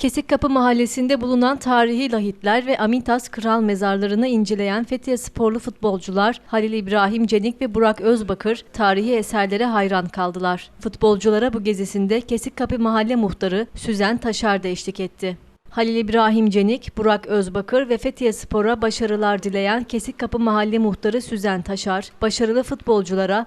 Kesikkapı mahallesinde bulunan tarihi lahitler ve Amintas Kral mezarlarını inceleyen Fethiye sporlu futbolcular Halil İbrahim Cenik ve Burak Özbakır tarihi eserlere hayran kaldılar. Futbolculara bu gezisinde Kesikkapı Mahalle Muhtarı Süzen Taşar da eşlik etti. Halil İbrahim Cenik, Burak Özbakır ve Fethiye Spor'a başarılar dileyen Kesikkapı Mahalle Muhtarı Süzen Taşar, başarılı futbolculara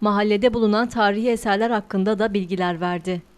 mahallede bulunan tarihi eserler hakkında da bilgiler verdi.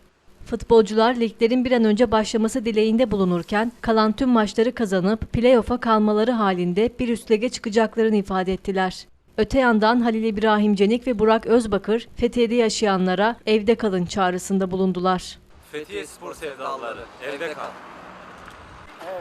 Futbolcular liglerin bir an önce başlaması dileğinde bulunurken kalan tüm maçları kazanıp playoff'a kalmaları halinde bir üst lige çıkacaklarını ifade ettiler. Öte yandan Halil İbrahim Cenik ve Burak Özbakır Fethiye'de yaşayanlara evde kalın çağrısında bulundular. Fethiye Spor Sevdalıları evde kal.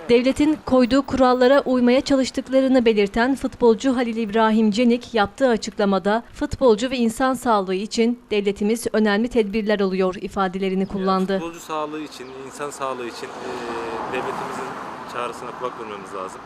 Devletin koyduğu kurallara uymaya çalıştıklarını belirten futbolcu Halil İbrahim Cenik yaptığı açıklamada futbolcu ve insan sağlığı için devletimiz önemli tedbirler alıyor ifadelerini kullandı. Futbolcu sağlığı için, insan sağlığı için e, devletimizin çağrısına kulak vermemiz lazım.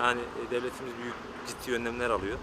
Yani e, devletimiz büyük ciddi önlemler alıyor.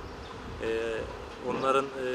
E, onların e,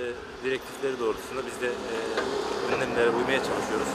direktifleri doğrultusunda biz de e, önlemlere uymaya çalışıyoruz.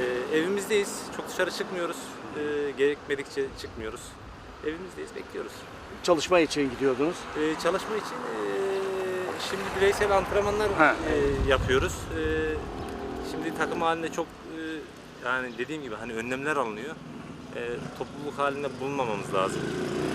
E, evimizdeyiz, çok dışarı çıkmıyoruz. E, gerekmedikçe çıkmıyoruz. Evimizdeyiz, bekliyoruz. Çalışma için gidiyordunuz. Ee, çalışma için e, şimdi bireysel antrenmanlar Ha. e, yapıyoruz. E, şimdi takım halinde çok e, yani dediğim gibi hani önlemler alınıyor. E, topluluk halinde bulunmamamız lazım.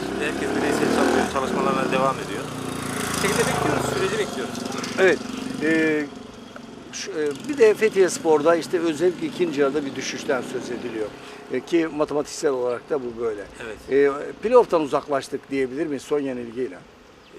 Şimdi herkes bireysel çalışıyor, çalışmalarına devam ediyor. Bu şekilde bekliyoruz, süreci bekliyoruz. Evet. Ee, şu- e, bir de Fethiye Spor'da işte özellikle ikinci yarıda bir düşüşten söz ediliyor. E, ki matematiksel olarak da bu böyle. Evet. E, playoff'tan uzaklaştık diyebilir miyiz son yenilgiyle?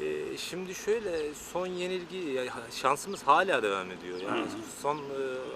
Ee, şimdi şöyle son yenilgi şansımız hala devam ediyor. Yani son e,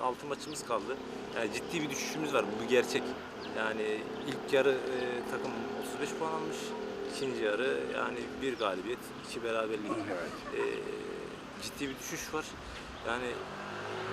altı maçımız kaldı. Yani ciddi bir düşüşümüz var. Bu gerçek. Yani ilk yarı e, takım 35 puan almış. İkinci yarı yani bir galibiyet, iki beraberlik. Ee, ciddi bir düşüş var. Yani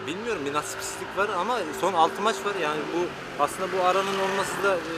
bilmiyorum bir nasipsizlik var ama son 6 maç var. Yani bu aslında bu aranın olması da e,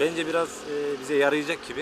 bence biraz e, bize yarayacak gibi.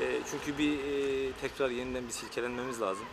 E, çünkü bir e, tekrar yeniden bir silkelenmemiz lazım.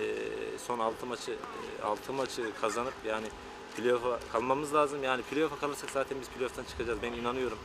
E, son 6 maçı 6 maçı kazanıp yani playoff'a kalmamız lazım. Yani playoff'a kalırsak zaten biz playoff'tan çıkacağız. Ben inanıyorum.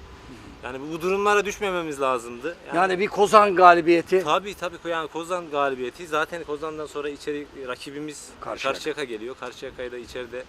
Yani bu durumlara düşmememiz lazımdı. Yani bir Kozan galibiyeti. Tabii tabii yani Kozan galibiyeti. Zaten Kozan'dan sonra içeri rakibimiz Karşıyaka. Karşıyaka geliyor. Karşıyaka'yı da içeride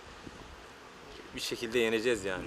bir şekilde yeneceğiz yani.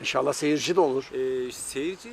İnşallah seyirci de olur. Ee, seyirci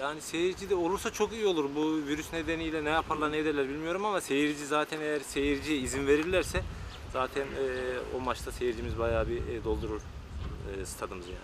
yani seyirci de olursa çok iyi olur. Bu virüs nedeniyle ne yaparlar ne ederler bilmiyorum ama seyirci zaten eğer seyirciye izin verirlerse zaten e, o maçta seyircimiz bayağı bir e, doldurur e, stadımızı yani.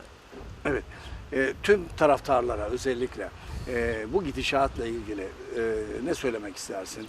Evet. E, tüm taraftarlara özellikle e, bu gidişatla ilgili e, ne söylemek istersin?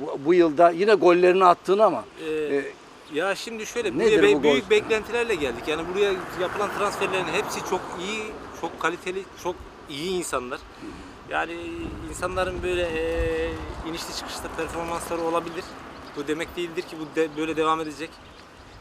Bu, bu yılda yine gollerini attın ama Ee, e, Ya şimdi şöyle buraya be- bu gol? büyük beklentilerle geldik. Yani buraya yapılan transferlerin hepsi çok iyi, çok kaliteli, çok iyi insanlar. Yani insanların böyle e, inişli çıkışlı performansları olabilir. Bu demek değildir ki bu de- böyle devam edecek.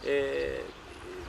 E,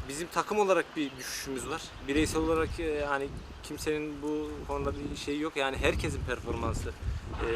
bizim takım olarak bir düşüşümüz var. Bireysel olarak e, yani kimsenin bu konuda bir şeyi yok. Yani herkesin performansı e,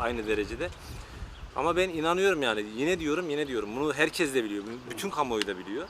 aynı derecede. Ama ben inanıyorum yani. Yine diyorum, yine diyorum. Bunu herkes de biliyor. Bütün kamuoyu da biliyor.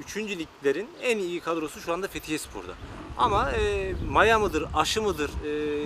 Üçüncü liglerin en iyi kadrosu şu anda Fethiye Spor'da. Ama e, maya mıdır, aşı mıdır,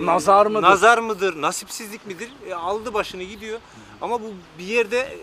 e, Nazar mıdır? nazar mıdır, nasipsizlik midir? E, aldı başını gidiyor. Ama bu bir yerde e,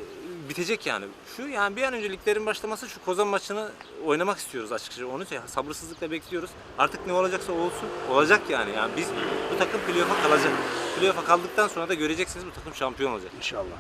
bitecek yani. Şu yani bir an önce liglerin başlaması şu Kozan maçını oynamak istiyoruz açıkçası. Onu şey- sabırsızlıkla bekliyoruz. Artık ne olacaksa olsun. Olacak yani. Yani biz bu takım playoff'a kalacak. Playoff'a kaldıktan sonra da göreceksiniz bu takım şampiyon olacak. inşallah.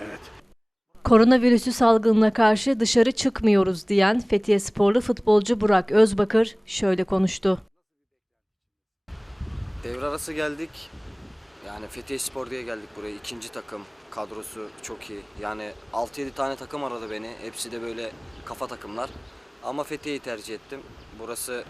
Evet. Koronavirüsü salgınına karşı dışarı çıkmıyoruz diyen Fethiye sporlu futbolcu Burak Özbakır şöyle konuştu. Devre arası geldik. Yani Fethiye Spor diye geldik buraya. İkinci takım. Kadrosu çok iyi. Yani 6-7 tane takım aradı beni. Hepsi de böyle kafa takımlar. Ama Fethiye'yi tercih ettim. Burası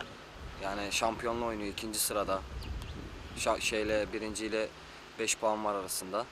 yani şampiyonla oynuyor ikinci sırada. Şa- şeyle birinciyle 5 puan var arasında.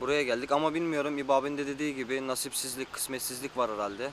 Buraya geldik ama bilmiyorum İbabe'nin de dediği gibi nasipsizlik, kısmetsizlik var herhalde.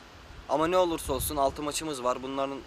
Ama ne olursa olsun 6 maçımız var. Bunların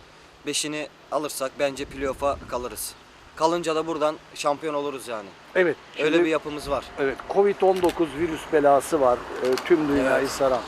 5'ini alırsak bence playoff'a kalırız. Kalınca da buradan şampiyon oluruz yani. Evet. Öyle şimdi- bir yapımız var. Evet, Covid-19 virüs belası var. e, tüm dünyayı Evet. saran.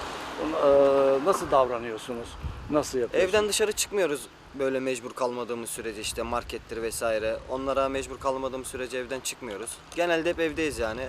E, nasıl davranıyorsunuz? Nasıl yapıyorsunuz? Evden dışarı çıkmıyoruz. böyle mecbur kalmadığımız sürece işte markettir vesaire onlara mecbur kalmadığımız sürece evden çıkmıyoruz. Genelde hep evdeyiz yani.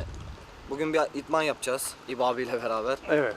Bugün bir itman yapacağız İbo abiyle beraber. Evet.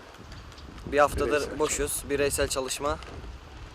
Bir haftadır Bireysel boşuz. Bireysel çalışma.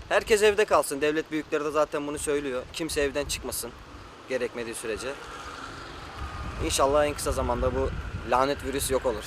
Herkes evde kalsın. Devlet büyükleri de zaten bunu söylüyor. Kimse evden çıkmasın gerekmediği sürece. İnşallah en kısa zamanda bu lanet virüs yok olur.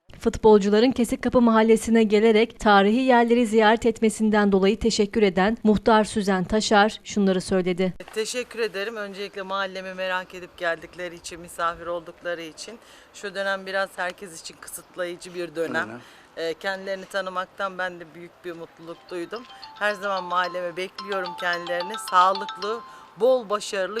Futbolcuların Kesikapı Mahallesi'ne gelerek tarihi yerleri ziyaret etmesinden dolayı teşekkür eden Muhtar Süzen Taşar şunları söyledi. Teşekkür ederim. Öncelikle mahallemi merak edip geldikleri için, misafir oldukları için. Şu dönem biraz herkes için kısıtlayıcı bir dönem. Aynen. Ee, kendilerini tanımaktan ben de büyük bir mutluluk duydum. Her zaman mahalleme bekliyorum kendilerini. Sağlıklı, bol başarılı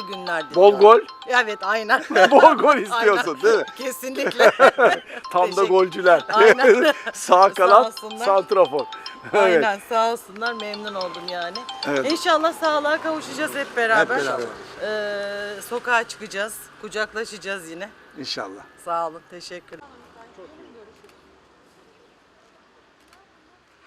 günler diliyorum. Bol gol, Evet, aynen. bol gol istiyorsun Aynen. değil mi? Kesinlikle. Tam da golcüler. Aynen. Sağ olsunlar. santrafor. Evet. Aynen sağ olsunlar memnun oldum yani. Evet. İnşallah sağlığa kavuşacağız hep beraber. Hep beraber. Ee, sokağa çıkacağız, kucaklaşacağız yine. İnşallah. Sağ olun, teşekkür ederim.